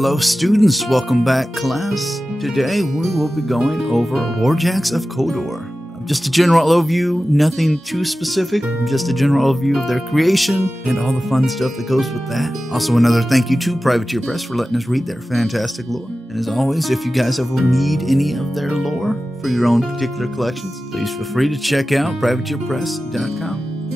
Hello, students. Welcome back, class. Today we will be going over Warjacks of Khador. Just a general overview, nothing too specific, just a general overview of their creation and all the fun stuff that goes with that. Also, another thank you to Privateer Press for letting us read their fantastic lore. And as always, if you guys ever need any of their lore for your own particular collections, please feel free to check out privateerpress.com.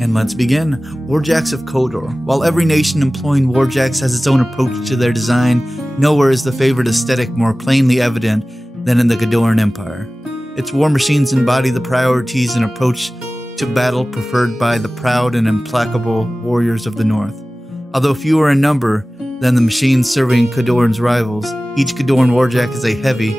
And let's begin. Warjacks of Khador. While every nation employing Warjacks has its own approach to their design, nowhere is the favored aesthetic more plainly evident than in the Khadoran Empire. Its war machines embody the priorities and approach to battle preferred by the proud and implacable warriors of the North. Although fewer in number than the machines serving Khadoran's rivals, each Khadoran Warjack is a heavy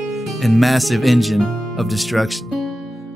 and massive engine of destruction.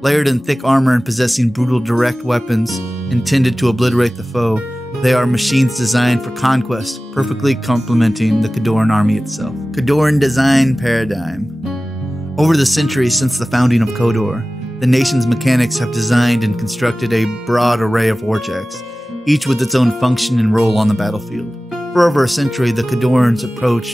Layered in thick armor and possessing brutal direct weapons intended to obliterate the foe, they are machines designed for conquest, perfectly complementing the Khadoran army itself. Khadoran Design Paradigm Over the centuries since the founding of Khador, the nation's mechanics have designed and constructed a broad array of warjacks, each with its own function and role on the battlefield. For over a century, the Khadorans' approach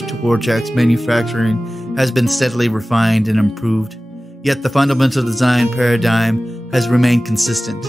to warjacks manufacturing has been steadily refined and improved yet the fundamental design paradigm has remained consistent.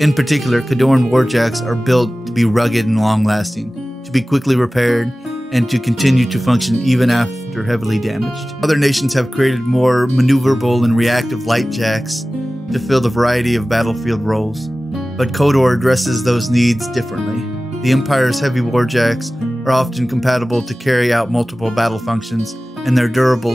In particular, Khadoran warjacks are built to be rugged and long lasting, to be quickly repaired, and to continue to function even after heavily damaged. Other nations have created more maneuverable and reactive light jacks to fill the variety of battlefield roles, but Khador addresses those needs differently. The Empire's heavy warjacks are often compatible to carry out multiple battle functions, and their durable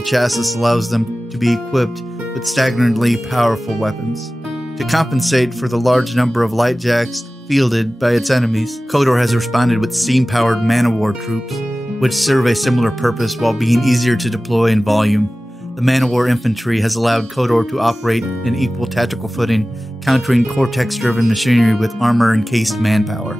chassis allows them to be equipped with staggering powerful weapons. To compensate for the large number of light jacks fielded by its enemies, Khador has responded with steam powered Man-O-War troops, which serve a similar purpose while being easier to deploy in volume. The Man-O-War infantry has allowed Khador to operate in equal tactical footing, countering Cortex driven machinery with armor encased manpower.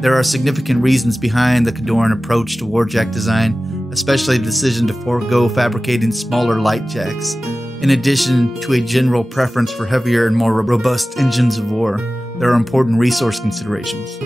There are significant reasons behind the Khadoran approach to warjack design, especially the decision to forego fabricating smaller light jacks in addition to a general preference for heavier and more robust engines of war, there are important resource considerations.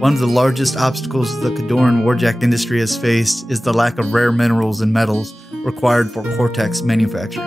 One of the largest obstacles the Khadoran warjack industry has faced is the lack of rare minerals and metals required for Cortex manufacturing.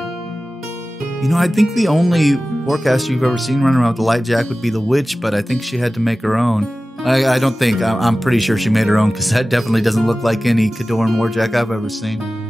You know, I think the only warcaster you've ever seen running around with a light jack would be the witch, but I think she had to make her own. I, I don't think, I'm pretty sure she made her own because that definitely doesn't look like any Khadoran warjack I've ever seen.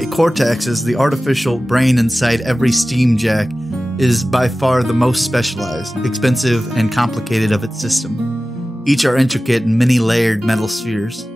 A cortex is the artificial brain inside every steam jack is by far the most specialized, expensive, and complicated of its system. Each are intricate and many layered metal spheres.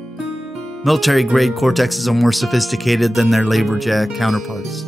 Military grade cortexes are more sophisticated than their labor jack counterparts.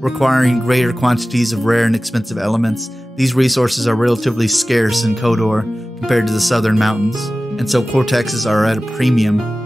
Requiring greater quantities of rare and expensive elements, these resources are relatively scarce in Khador compared to the southern mountains, and so cortexes are at a premium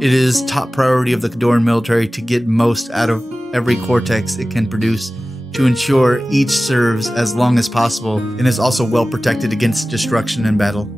it is top priority of the Khadoran military to get most out of every cortex it can produce to ensure each serves as long as possible and is also well protected against destruction in battle.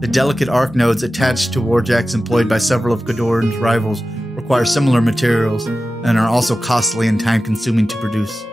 The delicate arc nodes attached to warjacks employed by several of Khadoran's rivals require similar materials and are also costly and time consuming to produce.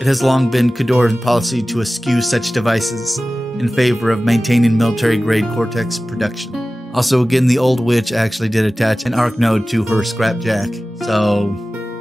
It has long been Khadoran's policy to eschew such devices in favor of maintaining military grade cortex production. Also, again, the old witch actually did attach an arc node to her scrapjack. So,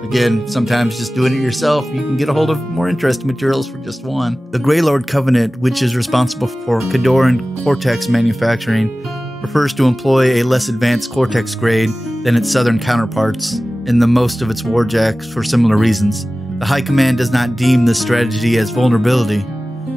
again, sometimes just doing it yourself, you can get a hold of more interesting materials for just one. The Grey Lord Covenant, which is responsible for Khadoran Cortex manufacturing, prefers to employ a less advanced Cortex grade than its southern counterparts in the most of its warjacks for similar reasons. The High Command does not deem this strategy as vulnerability,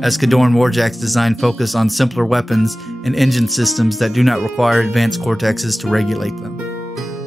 as Khadoran Warjack's design focus on simpler weapons and engine systems that do not require advanced cortexes to regulate them.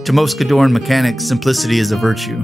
To most Khadoran mechanics, simplicity is a virtue.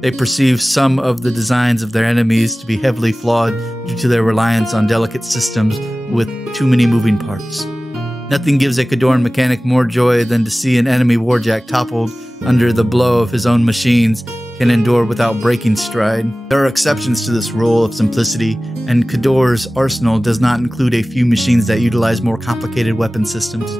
They perceive some of the designs of their enemies to be heavily flawed due to their reliance on delicate systems with too many moving parts. Nothing gives a Khadoran mechanic more joy than to see an enemy warjack toppled under the blow of his own machines can endure without breaking stride. There are exceptions to this rule of simplicity, and Khador's arsenal does not include a few machines that utilize more complicated weapon systems.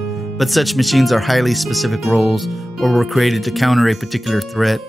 But such machines are highly specific roles or were created to counter a particular threat,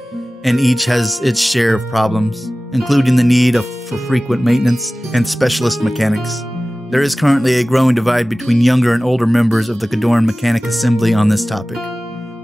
and each has its share of problems, including the need of, for frequent maintenance and specialist mechanics. There is currently a growing divide between younger and older members of the Khadoran Mechanic Assembly on this topic.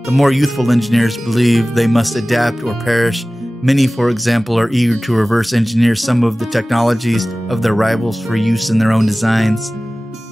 The more youthful engineers believe they must adapt or perish. Many, for example, are eager to reverse engineer some of the technologies of their rivals for use in their own designs,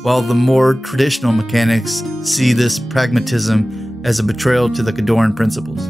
while the more traditional mechanics see this pragmatism as a betrayal to the Khadoran principles.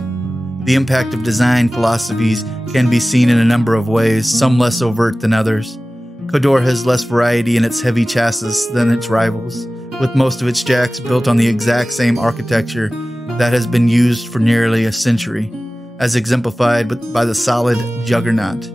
The impact of design philosophies can be seen in a number of ways, some less overt than others. Khador has less variety in its heavy chassis than its rivals, with most of its jacks built on the exact same architecture that has been used for nearly a century, as exemplified by the solid Juggernaut.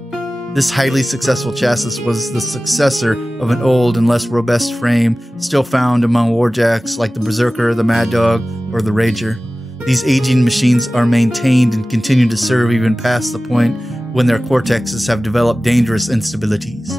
This highly successful chassis was the successor of an old and less robust frame still found among warjacks like the Berserker, the Mad Dog, or the Rager. These aging machines are maintained and continue to serve even past the point when their cortexes have developed dangerous instabilities.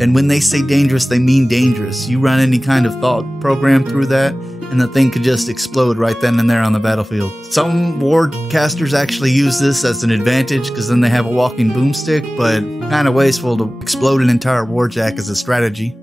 And when they say dangerous, they mean dangerous. You run any kind of thought program through that, and the thing could just explode right then and there on the battlefield. Some warcasters actually use this as an advantage because then they have a walking boomstick, but kind of wasteful to explode an entire warjack as a strategy.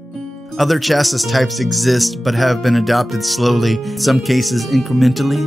Other chassis types exist but have been adopted slowly, in some cases incrementally,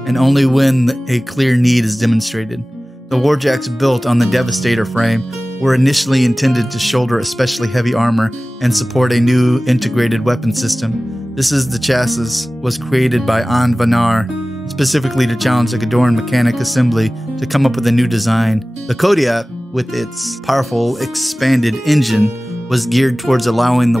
and only when a clear need is demonstrated. The warjacks built on the Devastator frame were initially intended to shoulder especially heavy armor and support a new integrated weapon system. This is the chassis was created by Ayn Vanar, specifically to challenge the Khadoran Mechanic Assembly to come up with a new design. The Kodiak, with its powerful expanded engine, was geared towards allowing the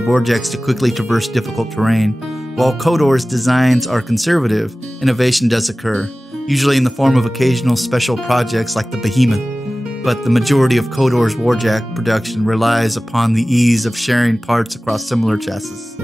warjacks to quickly traverse difficult terrain. While Khador's designs are conservative, innovation does occur, usually in the form of occasional special projects like the Behemoth. But the majority of Khador's Warjack production relies upon the ease of sharing parts across similar chassis,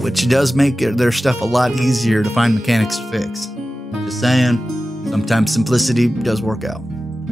which does make their stuff a lot easier to find mechanics to fix. Just saying, sometimes simplicity does work out.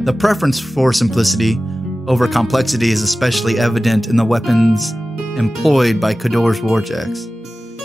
The preference for simplicity over complexity is especially evident in the weapons employed by Khador's Warjacks.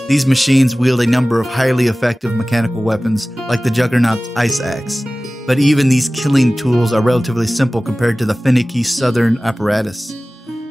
These machines wield a number of highly effective mechanical weapons, like the Juggernaut's Ice Axe, but even these killing tools are relatively simple compared to the finicky southern apparatus.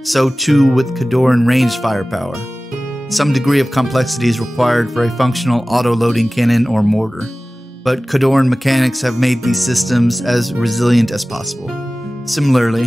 So too with Khadoran ranged firepower. Some degree of complexity is required for a functional auto-loading cannon or mortar, but Khadoran mechanics have made these systems as resilient as possible. Similarly,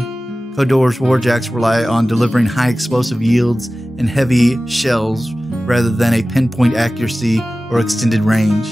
Khador's warjacks rely on delivering high explosive yields and heavy shells rather than a pinpoint accuracy or extended range.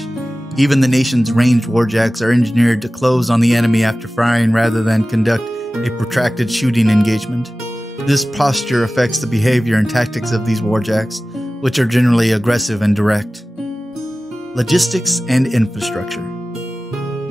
Even the nation's ranged warjacks are engineered to close on the enemy after firing rather than conduct a protracted shooting engagement. This posture affects the behavior and tactics of these warjacks, which are generally aggressive and direct. Logistics and infrastructure.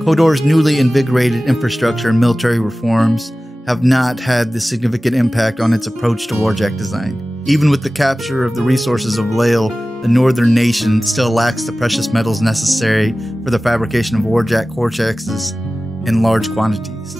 Khador's newly invigorated infrastructure and military reforms have not had the significant impact on its approach to warjack design. Even with the capture of the resources of Llael, the northern nation still lacks the precious metals necessary for the fabrication of warjack cortexes in large quantities.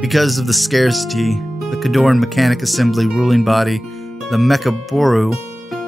Because of the scarcity, the Khadoran Mechanic Assembly ruling body, the Mekaboru,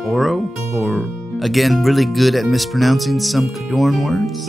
Oro, or again, really good at mispronouncing some Khadoran words?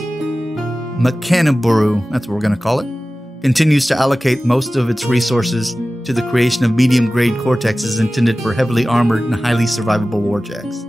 Mechaniboru, that's what we're going to call it continues to allocate most of its resources to the creation of medium grade cortexes intended for heavily armored and highly survivable warjacks.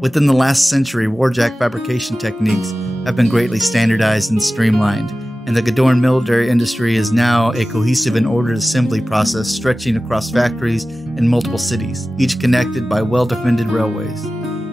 Within the last century, warjack fabrication techniques have been greatly standardized and streamlined, and the Khadoran military industry is now a cohesive and ordered assembly process stretching across factories in multiple cities, each connected by well defended railways.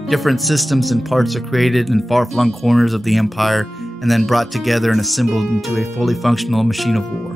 Different systems and parts are created in far flung corners of the empire and then brought together and assembled into a fully functional machine of war.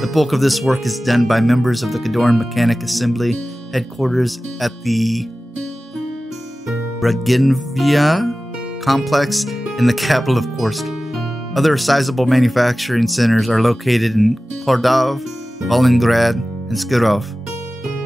The bulk of this work is done by members of the Khadoran Mechanic Assembly headquarters at the Braginvia complex in the capital of Korsk. Other sizable manufacturing centers are located in Khardov, Volgograd, and Skirov,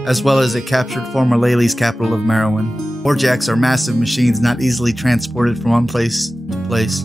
as well as a captured former Llaelese capital of Merywyn. Warjacks are massive machines not easily transported from one place to place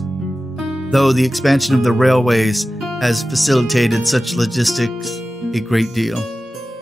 though the expansion of the railways has facilitated such logistics a great deal.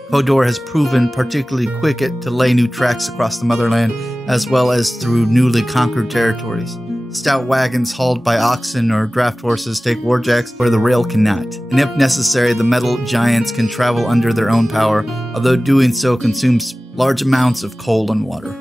Khador has proven particularly quick at to lay new tracks across the motherland as well as through newly conquered territories. Stout wagons hauled by oxen or draft horses take warjacks where the rail cannot, and if necessary, the metal giants can travel under their own power, although doing so consumes large amounts of coal and water.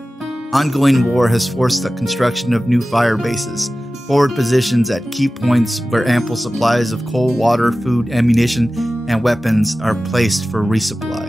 Ongoing war has forced the construction of new fire bases, forward positions at key points where ample supplies of coal, water, food, ammunition, and weapons are placed for resupply.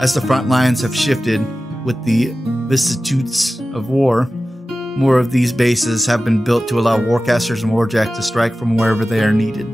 As the front lines have shifted with the vicissitudes of war, more of these bases have been built to allow warcasters and warjacks to strike from wherever they are needed.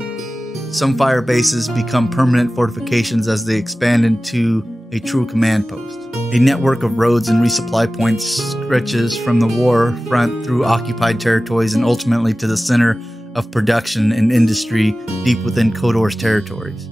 Some fire bases become permanent fortifications as they expand into a true command post. A network of roads and resupply points stretches from the war front through occupied territories and ultimately to the center of production and industry deep within Khador's territories.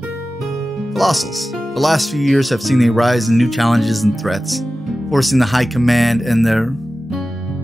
Colossals. The last few years have seen a rise in new challenges and threats, forcing the High Command and the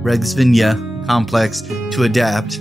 Regsvinya complex to adapt.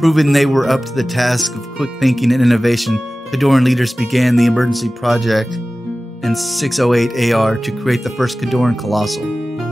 Proving they were up to the task of quick thinking and innovation, Khadoran leaders began the emergency project and 608 AR to create the first Khadoran Colossal.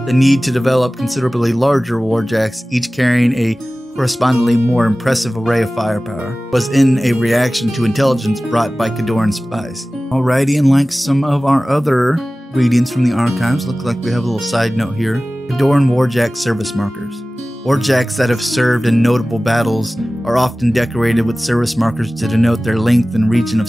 The need to develop considerably larger warjacks, each carrying a correspondingly more impressive array of firepower, was in a reaction to intelligence brought by Khadoran spies. Alrighty, and like some of our other readings from the archives, look like we have a little side note here. Khadoran Warjack service markers. Warjacks that have served in notable battles are often decorated with service markers to denote their length and region of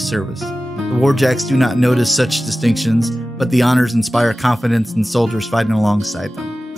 service. The Warjacks do not notice such distinctions, but the honors inspire confidence in soldiers fighting alongside them.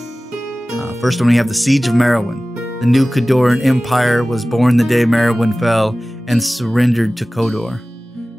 Uh, first one, we have the Siege of Merywyn. The new Khadoran Empire was born the day Merywyn fell and surrendered to Khador.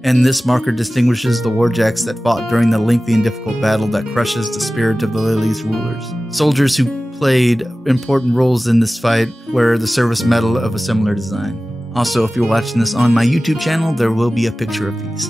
And this marker distinguishes the Warjacks that fought during the lengthy and difficult battle that crushes the spirit of the Llaelese rulers. Soldiers who played important roles in this fight wear the service medal of a similar design. Also, if you're watching this on my YouTube channel, there will be a picture of these.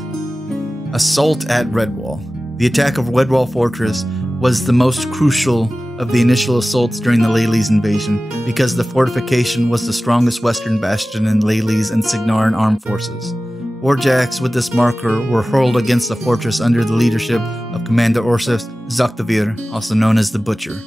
Assault at Redwall. The attack of Redwall Fortress was the most crucial of the initial assaults during the Llaelese invasion, because the fortification was the strongest western bastion in Llaelese and Cygnaran armed forces. Warjacks with this marker were hurled against the fortress under the leadership of Commander Orsus Zoktavir, also known as the Butcher.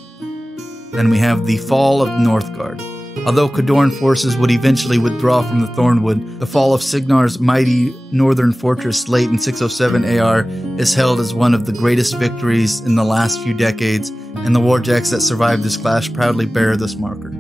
Then we have the Fall of Northguard. Although Khadoran forces would eventually withdraw from the Thornwood, the fall of Cygnar's mighty northern fortress late in 607 AR is held as one of the greatest victories in the last few decades, and the warjacks that survived this clash proudly bear this marker.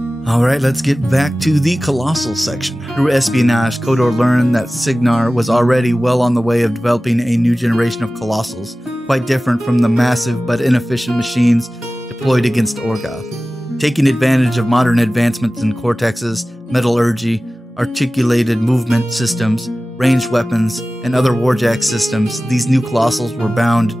Alright, let's get back to the Colossal section. Through espionage, Khador learned that Cygnar was already well on the way of developing a new generation of Colossals, quite different from the massive but inefficient machines deployed against Orgoth taking advantage of modern advancements in cortexes, metallurgy, articulated movement systems, ranged weapons, and other warjack systems, these new colossals were bound to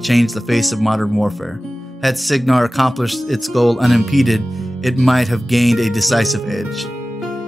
change the face of modern warfare. Had Cygnar accomplished its goal unimpeded, it might have gained a decisive edge.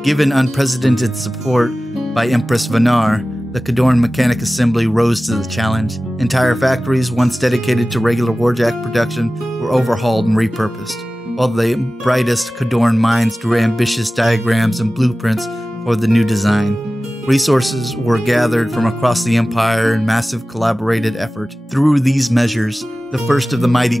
Given unprecedented support by Empress Vanar, the Khadoran Mechanic Assembly rose to the challenge. Entire factories, once dedicated to regular warjack production, were overhauled and repurposed while the brightest Khadoran minds drew ambitious diagrams and blueprints for the new design. Resources were gathered from across the empire in massive collaborated effort. Through these measures, the first of the mighty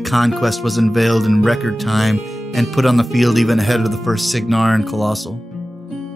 conquest was unveiled in record time and put on the field even ahead of the first Cygnaran Colossal.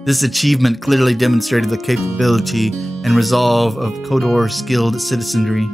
This achievement clearly demonstrated the capability and resolve of Khador's skilled citizenry.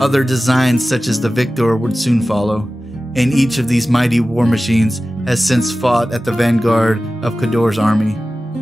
Other designs, such as the Victor, would soon follow and each of these mighty war machines has since fought at the vanguard of Khador's army,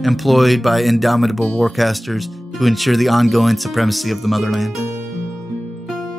employed by indomitable warcasters to ensure the ongoing supremacy of the motherland.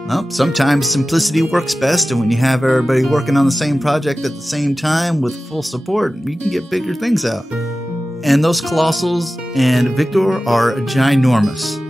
Well, sometimes simplicity works best, and when you have everybody working on the same project at the same time with full support, you can get bigger things out. And those Colossals and Victor are ginormous.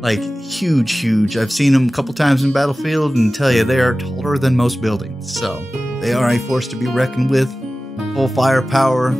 Like, huge, huge. I've seen them a couple times in Battlefield and tell you they are taller than most buildings. So they are a force to be reckoned with. Full firepower,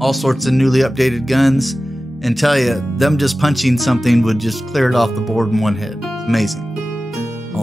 all sorts of newly updated guns, and tell you, them just punching something would just clear it off the board in one hit. It's amazing.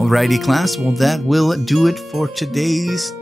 Alrighty, class. Well, that will do it for today's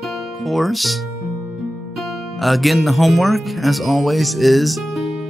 course. Again, the homework, as always, is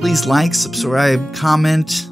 please like, subscribe, comment,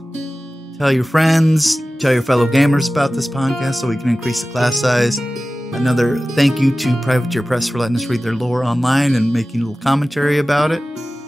tell your friends, Tell your fellow gamers about this podcast so we can increase the class size. Another thank you to Privateer Press for letting us read their lore online and making a little commentary about it.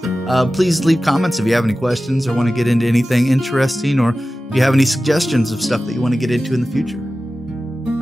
Uh, please leave comments if you have any questions or want to get into anything interesting, or if you have any suggestions of stuff that you want to get into in the future.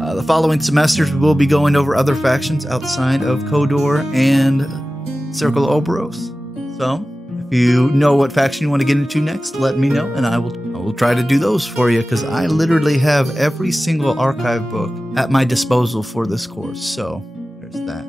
Uh, the following semesters, we will be going over other factions outside of Khador and Circle Orboros. So, If you know what faction you want to get into next, let me know, and I will I will try to do those for you because I literally have every single archive book at my disposal for this course. So there's that.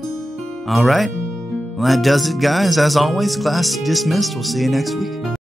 All right. Well, that does it, guys. As always, class dismissed. We'll see you next week.